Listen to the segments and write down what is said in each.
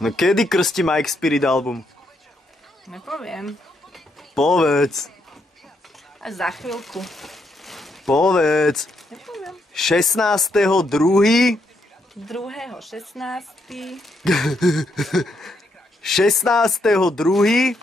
No kedy krstí Mike Spirit album? Nepoviem. Povedz, Až za chvíľku. povedz. Nepoviem. 16.2. 2. 16. 16.2.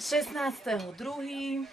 16. 2.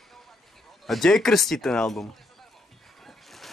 A kde je krstí ten album?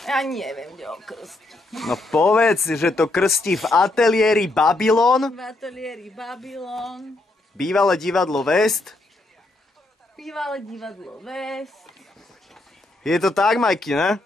Ja neviem, kde ho krstí. No povedz, že to krstí v ateliéri Babylon, V ateliéri Babylon. bývalé divadlo West. Bývalé divadlo West. Je to tak, Majky, ne?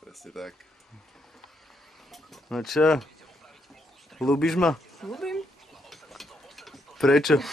Presne tak. No čo? Ľúbiš ma? Ľúbim. Prečo?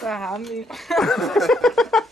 Sa hambím.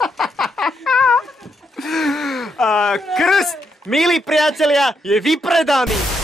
A krst, milí priatelia, je vypredaný.